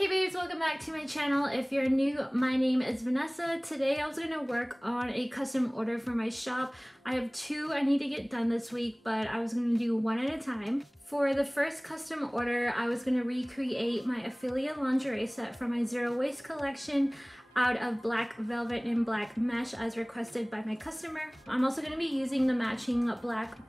Hey babes, welcome back to my channel. If you're new, my name is Vanessa. Today I was to work on a custom order for my shop. I have two I need to get done this week, but I was to do one at a time. For the first custom order, I was to recreate my Ophelia lingerie set from my Zero Waste collection out of black velvet and black mesh as requested by my customer. I'm also going to be using the matching black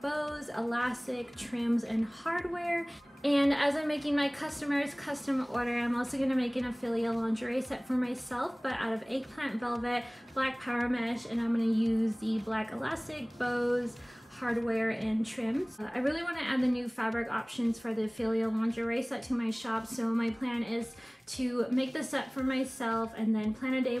bows, elastic, trims, and hardware. And as I'm making my customer's custom order, I'm also to make an Ophelia lingerie set for myself, but out of eggplant velvet, black power mesh, and I'm to use the black elastic bows, hardware and trims. Uh, I really want to add the new fabric options for the Ophelia lingerie set to my shop, so my plan is to make the set for myself and then plan a day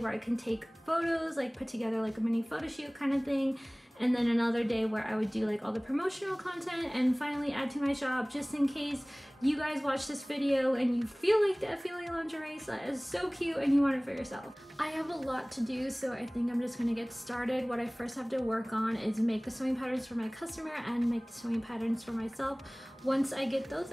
where I can take photos, like put together like a mini photo shoot kind of thing, and then another day where I would do like all the promotional content and finally add to my shop just in case you guys watch this video and you feel like the Ophelia lingerie set is so cute and you want it for yourself. I have a lot to do so I think I'm just gonna get started. What I first have to work on is make the sewing patterns for my customer and make the sewing patterns for myself. Once I get those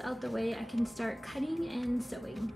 out the way I can start cutting and sewing.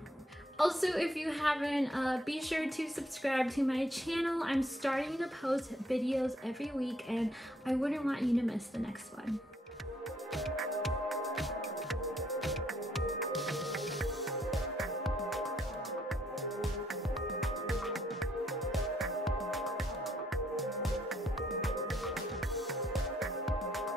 Also, if you haven't, uh, be sure to subscribe to my channel. I'm starting to post videos every week and I wouldn't want you to miss the next one.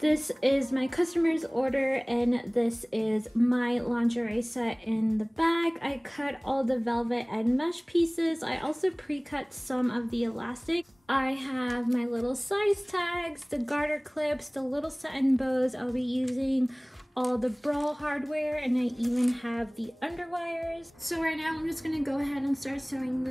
This is my customer's order and this is my lingerie set in the bag. I cut all the velvet and mesh pieces. I also pre-cut some of the elastic. I have my little size tags, the garter clips, the little satin bows I'll be using all the bra hardware and I even have the underwires. So right now I'm just gonna go ahead and start sewing the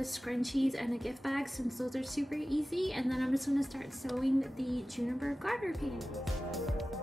scrunchies and the gift bags since those are super easy and then I'm just gonna start sewing the juniper garter pants.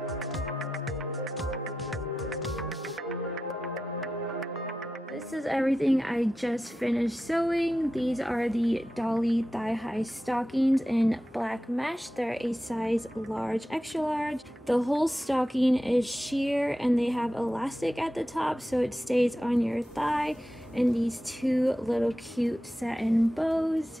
This is everything I just finished sewing. These are the Dolly thigh-high stockings in black mesh. They're a size large, extra large. The whole stocking is sheer and they have elastic at the top so it stays on your thigh. And these two little cute satin bows.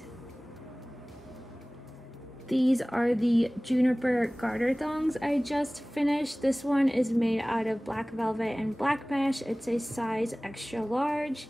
These are the Juniper garter thongs I just finished. This one is made out of black velvet and black mesh. It's a size extra large.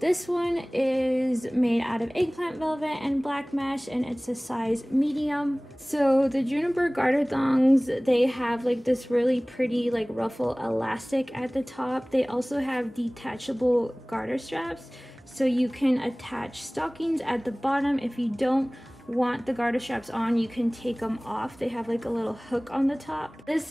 This one is made out of eggplant velvet and black mesh and it's a size medium. So the Juniper garter thongs, they have like this really pretty like ruffle elastic at the top. They also have detachable garter straps so you can attach stockings at the bottom if you don't want the garter straps on, you can take them off. They have like a little hook on the top. This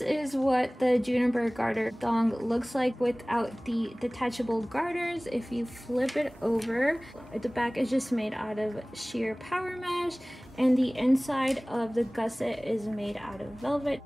is what the Juniper garter thong looks like without the detachable garters. If you flip it over, the back is just made out of sheer power mesh and the inside of the gusset is made out of velvet.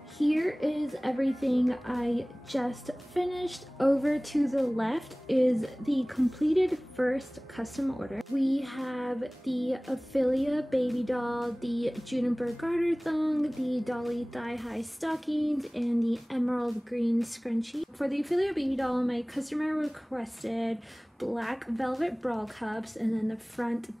Here is everything I just finished. Over to the left is the completed first custom order. We have the Ophelia baby doll, the Juniper garter thong, the Dolly thigh-high stockings, and the emerald green scrunchie. For the Ophelia baby doll, my customer requested black velvet bra cups and then the front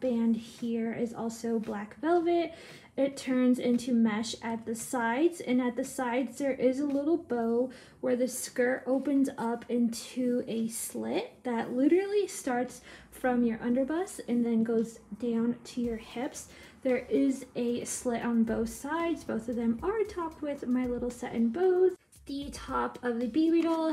band here is also black velvet it turns into mesh at the sides and at the sides there is a little bow where the skirt opens up into a slit that literally starts from your underbust and then goes down to your hips. There is a slit on both sides. Both of them are topped with my little satin bows. The top of the baby doll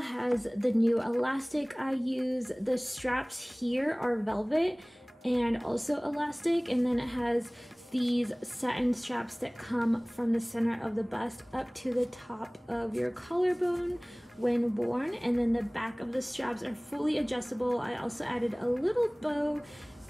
has the new elastic I use. The straps here are velvet and also elastic and then it has these satin straps that come from the center of the bust up to the top of your collarbone when worn and then the back of the straps are fully adjustable. I also added a little bow.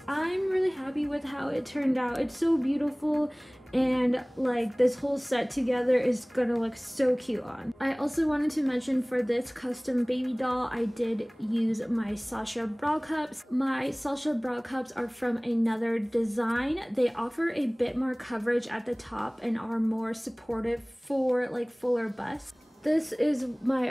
I'm really happy with how it turned out. It's so beautiful and like this whole set together is gonna look so cute on. I also wanted to mention for this custom baby doll I did use my Sasha bra cups. My Sasha bra cups are from another design. They offer a bit more coverage at the top and are more supportive for like fuller busts. This is my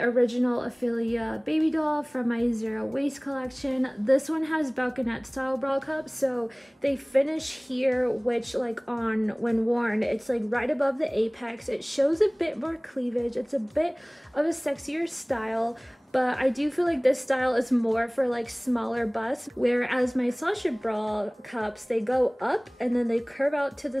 original Ophelia baby doll from my Zero Waste collection. This one has balconette style bra cups, so they finish here, which like on when worn, it's like right above the apex. It shows a bit more cleavage. It's a bit of a sexier style, but I do feel like this style is more for like smaller busts whereas my Sasha bra cups they go up and then they curve out to the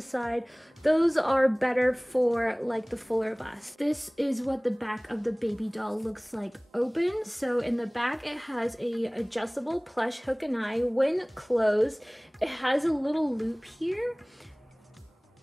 side. Those are better for like the fuller bust this is what the back of the baby doll looks like open. So in the back it has a adjustable plush hook and eye. When closed it has a little loop here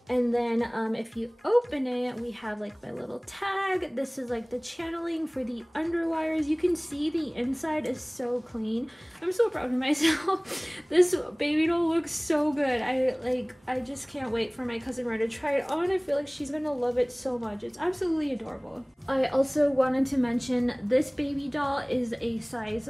and then um, if you open it, we have like my little tag. This is like the channeling for the underwires. You can see the inside is so clean. I'm so proud of myself. this baby doll looks so good. I like, I just can't wait for my cousin Rhea to try it on. I feel like she's gonna love it so much. It's absolutely adorable. I also wanted to mention this baby doll is a size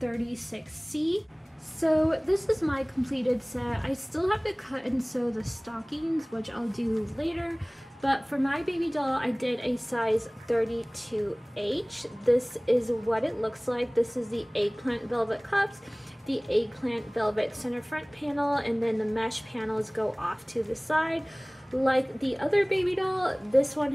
36C. So this is my completed set. I still have to cut and sew the stockings, which I'll do later. But for my baby doll, I did a size 32H. This is what it looks like. This is the eggplant velvet cups, the eggplant velvet center front panel, and then the mesh panels go off to the side. Like the other baby doll, this one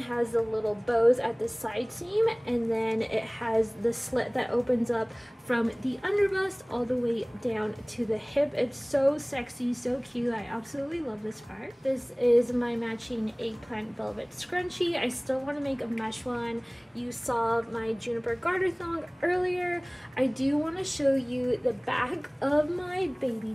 has the little bows at the side seam and then it has the slit that opens up from the underbust all the way down to the hip. It's so sexy, so cute. I absolutely love this part. This is my matching eggplant velvet scrunchie. I still want to make a mesh one. You saw my juniper garter thong earlier. I do want to show you the back of my baby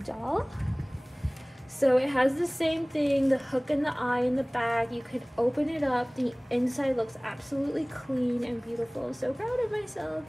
doll. So it has the same thing, the hook and the eye in the back. You can open it up. The inside looks absolutely clean and beautiful. I'm so proud of myself.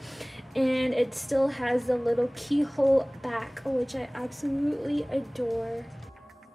And it still has the little keyhole back, which I absolutely adore.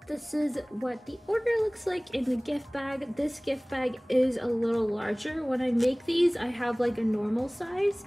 This is what the order looks like in the gift bag. This gift bag is a little larger. When I make these, I have like a normal size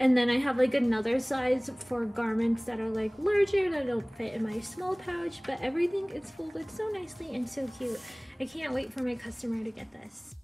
and then I have like another size for garments that are like larger that don't fit in my small pouch, but everything is folded so nicely and so cute. I can't wait for my customer to get this.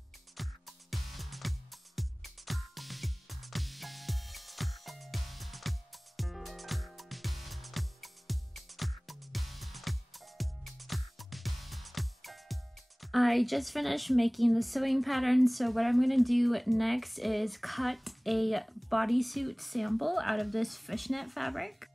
I just finished making the sewing pattern, so what I'm to do next is cut a bodysuit sample out of this fishnet fabric.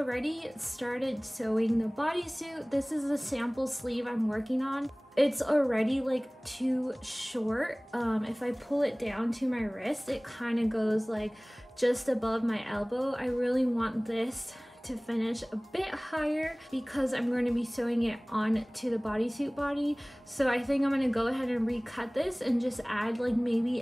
Already started sewing the bodysuit. This is the sample sleeve I'm working on. It's already like too short. Um, if I pull it down to my wrist, it kind of goes like just above my elbow. I really want this to finish a bit higher because I'm going to be sewing it on to the bodysuit body. So I think I'm going to go ahead and recut this and just add like maybe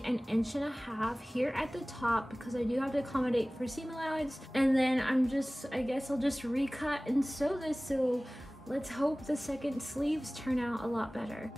an inch and a half here at the top because I do have to accommodate for seam allowance. And then I'm just, I guess I'll just recut and sew this. So let's hope the second sleeves turn out a lot better.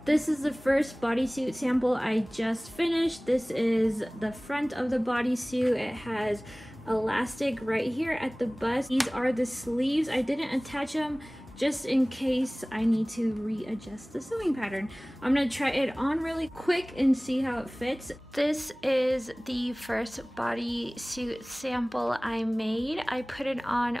This is the first bodysuit sample I just finished. This is the front of the bodysuit. It has elastic right here at the bust. These are the sleeves. I didn't attach them just in case I need to readjust the sewing pattern. I'm gonna try it on really quick and see how it fits. This is the first bodysuit sample I made. I put it on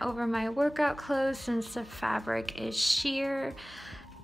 over my workout clothes since the fabric is sheer.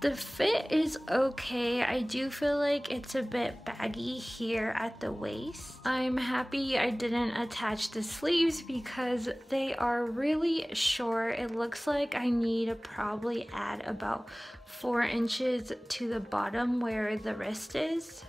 The fit is okay. I do feel like it's a bit baggy here at the waist. I'm happy I didn't attach the sleeves because they are really short. It looks like I need to probably add about four inches to the bottom where the wrist is.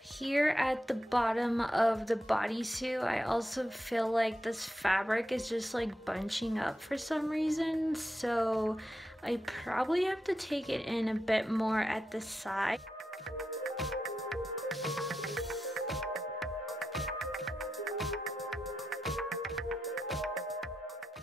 Here at the bottom of the bodysuit, I also feel like this fabric is just like bunching up for some reason. So I probably have to take it in a bit more at the side.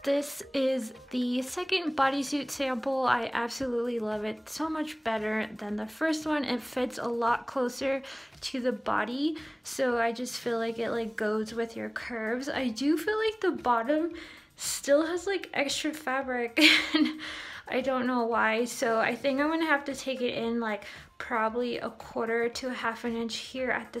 This is the second bodysuit sample. I absolutely love it so much better than the first one. It fits a lot closer to the body, so I just feel like it like goes with your curves. I do feel like the bottom still has like extra fabric and I don't know why. So I think I'm gonna have to take it in like probably a quarter to a half an inch here at the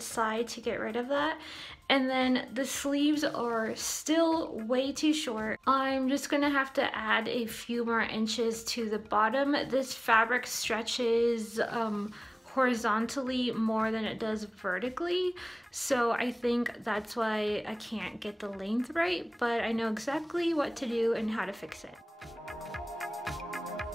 side to get rid of that. And then the sleeves are still way too short. I'm just gonna have to add a few more inches to the bottom. This fabric stretches um, horizontally more than it does vertically. So I think that's why I can't get the length right, but I know exactly what to do and how to fix it.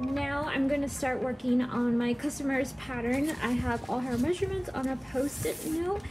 Now I'm to start working on my customer's pattern. I have all her measurements on a post-it note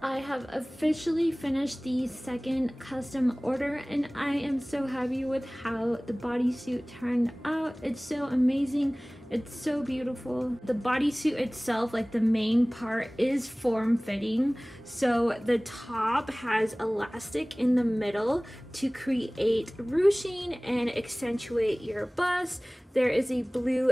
I have officially finished the second custom order and I am so happy with how the bodysuit turned out. It's so amazing. It's so beautiful. The bodysuit itself, like the main part, is form-fitting. So the top has elastic in the middle to create ruching and accentuate your bust. There is a blue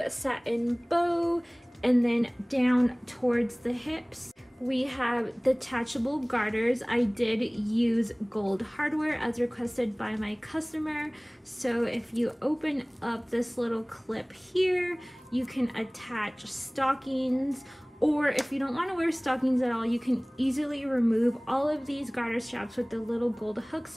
satin bow and then down towards the hips we have detachable garters. I did use gold hardware as requested by my customer. So if you open up this little clip here, you can attach stockings or if you don't want to wear stockings at all, you can easily remove all of these garter straps with the little gold hooks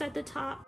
at the top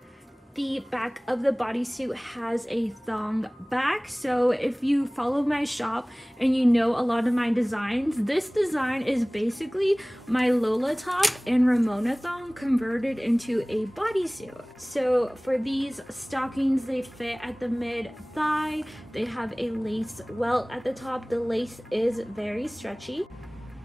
the back of the bodysuit has a thong back. So if you follow my shop and you know a lot of my designs this design is basically my Lola top and Ramona thong converted into a bodysuit. So for these stockings they fit at the mid thigh. They have a lace welt at the top. The lace is very stretchy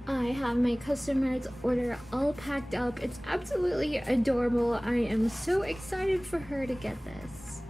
I have my customer's order all packed up. It's absolutely adorable. I am so excited for her to get this.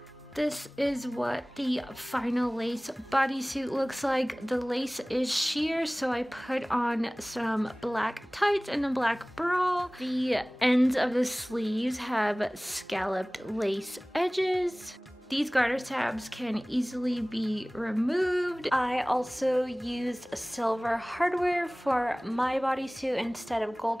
This is what the final lace bodysuit looks like. The lace is sheer, so I put on some black tights and a black bra. The ends of the sleeves have scalloped lace edges. These garter tabs can easily be removed. I also used silver hardware for my bodysuit instead of gold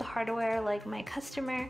hardware like my customer.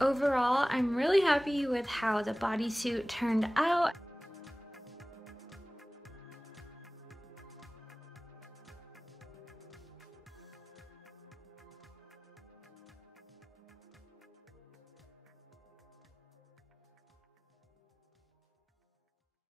Overall, I'm really happy with how the bodysuit turned out.